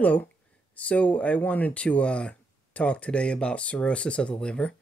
Hello. So I wanted to uh, talk today about cirrhosis of the liver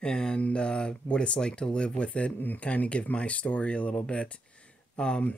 and uh, what it's like to live with it and kind of give my story a little bit. Um,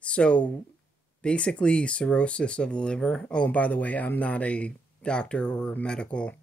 so basically, cirrhosis of the liver. Oh, and by the way, I'm not a doctor or a medical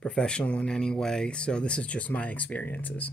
professional in any way, so this is just my experiences.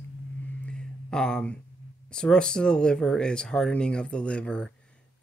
Um, cirrhosis of the liver is hardening of the liver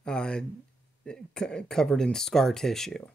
uh, c- covered in scar tissue.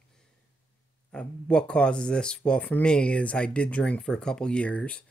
Uh, what causes this? Well, for me, is I did drink for a couple years.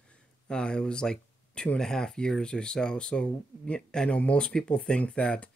Uh, it was like two and a half years or so. So I know most people think that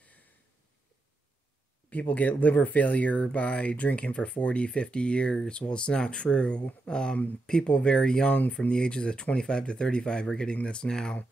people get liver failure by drinking for 40, 50 years. Well, it's not true. Um, people very young, from the ages of 25 to 35, are getting this now.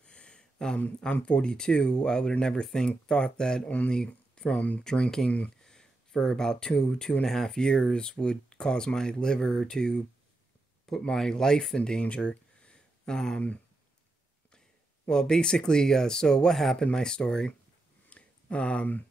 Um, I'm 42. I would have never think thought that only from drinking for about two two and a half years would cause my liver to put my life in danger. Um, well, basically, uh, so what happened? My story. Um,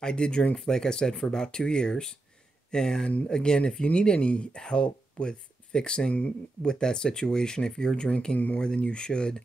I did drink, like I said, for about two years. And again, if you need any help with fixing with that situation, if you're drinking more than you should,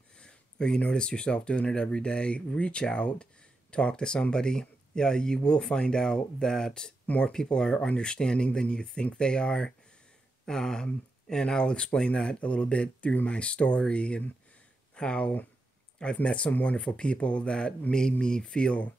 or you notice yourself doing it every day, reach out, talk to somebody yeah, you will find out that more people are understanding than you think they are. Um, and I'll explain that a little bit through my story and how I've met some wonderful people that made me feel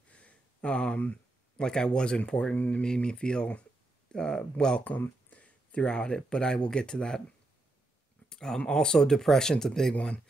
um, like I was important and made me feel uh, welcome throughout it. But I will get to that. Um, also, depression's a big one.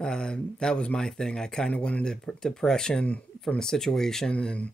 Uh, that was my thing. I kind of went into depression from a situation and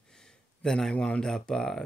then I wound up uh,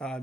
uh,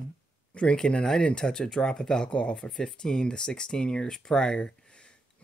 drinking, and I didn't touch a drop of alcohol for 15 to 16 years prior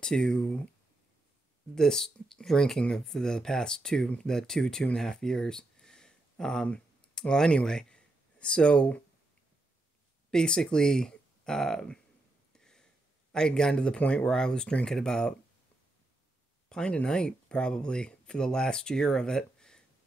to this drinking of the past two, the two, two and a half years. Um, well, anyway, so basically, uh, I had gotten to the point where I was drinking about pint a night probably for the last year of it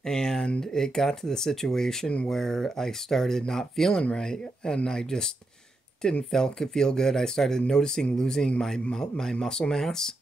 and it got to the situation where I started not feeling right, and I just didn't feel feel good. I started noticing losing my my muscle mass.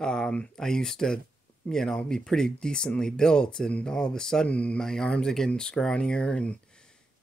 Um, I used to, you know, be pretty decently built, and all of a sudden my arms are getting scrawnier, and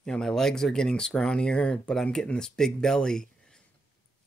you know my legs are getting scrawnier, but I'm getting this big belly,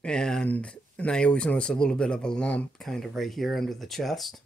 and and I always notice a little bit of a lump kind of right here under the chest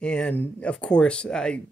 and of course, I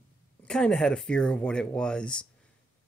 kind of had a fear of what it was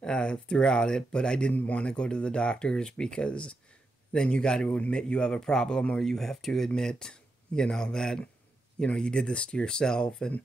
uh, throughout it, but I didn't want to go to the doctors because then you got to admit you have a problem or you have to admit, you know, that, you know, you did this to yourself and,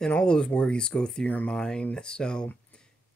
and all those worries go through your mind. So,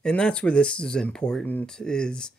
and that's where this is important is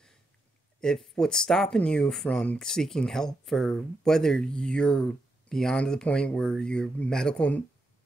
if what's stopping you from seeking help for whether you're beyond the point where your medical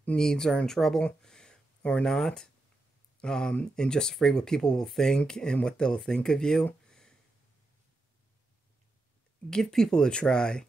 needs are in trouble or not, um, and just afraid what people will think and what they'll think of you, give people a try.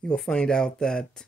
You'll find out that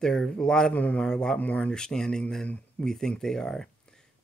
there a lot of them are a lot more understanding than we think they are.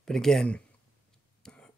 But again,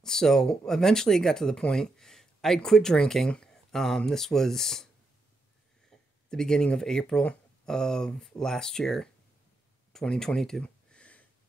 so eventually it got to the point I'd quit drinking. Um, this was the beginning of April of last year. 2022.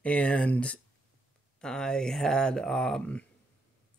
And I had um,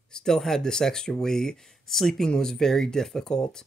still had this extra weight. Sleeping was very difficult.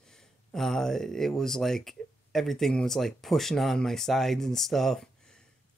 Uh, it was like everything was like pushing on my sides and stuff.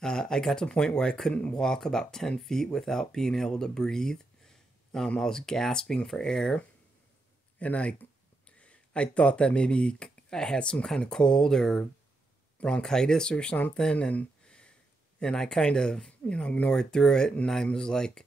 Uh, I got to a point where I couldn't walk about 10 feet without being able to breathe. Um, I was gasping for air. And I, I thought that maybe I had some kind of cold or bronchitis or something. And and I kind of, you know, ignored through it and I was like,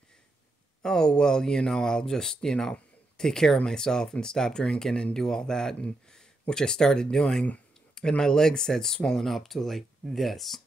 oh, well, you know, I'll just, you know, take care of myself and stop drinking and do all that and which I started doing and my legs had swollen up to like this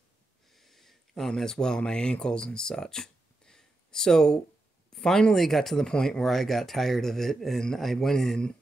um, as well, my ankles and such. So finally got to the point where I got tired of it and I went in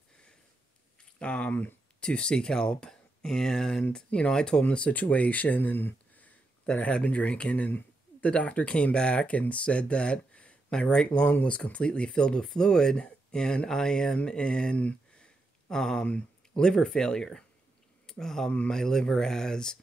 um, to seek help. And, you know, I told him the situation and that I had been drinking, and the doctor came back and said that my right lung was completely filled with fluid and I am in um, liver failure. Um, my liver has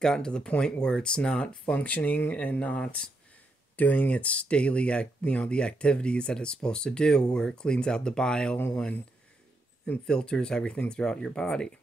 gotten to the point where it's not functioning and not doing its daily, you know, the activities that it's supposed to do, where it cleans out the bile and and filters everything throughout your body.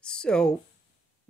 So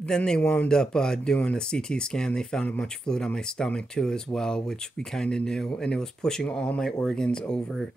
then they wound up uh, doing a CT scan. They found a bunch of fluid on my stomach too, as well, which we kind of knew, and it was pushing all my organs over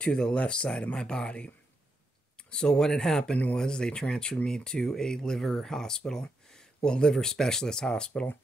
to the left side of my body. So what had happened was they transferred me to a liver hospital, well, liver specialist hospital.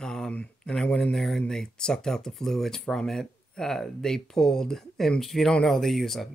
Um, and I went in there and they sucked out the fluids from it. Uh, they pulled, and if you don't know, they use a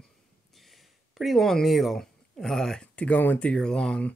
pretty long needle uh, to go into your lung.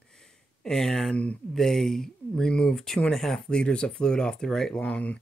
And they removed two and a half liters of fluid off the right lung,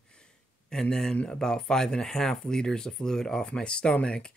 and then about five and a half liters of fluid off my stomach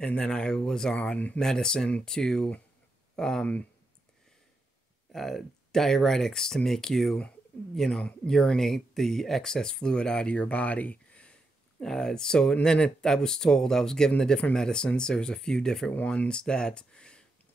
and then I was on medicine to um, uh, diuretics to make you, you know, urinate the excess fluid out of your body. Uh, so, and then it, I was told I was given the different medicines. There's a few different ones that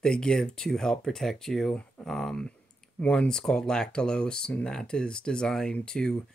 they give to help protect you. Um, one's called lactulose, and that is designed to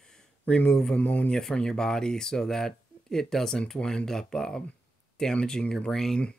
remove ammonia from your body so that it doesn't wind up um, damaging your brain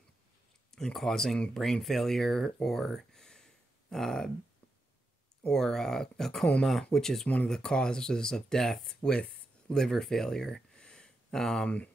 and causing brain failure or uh, or uh, a coma, which is one of the causes of death with liver failure. Um,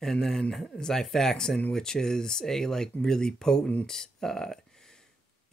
and then Xifaxan, which is a like really potent uh,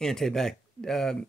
antibac- uh,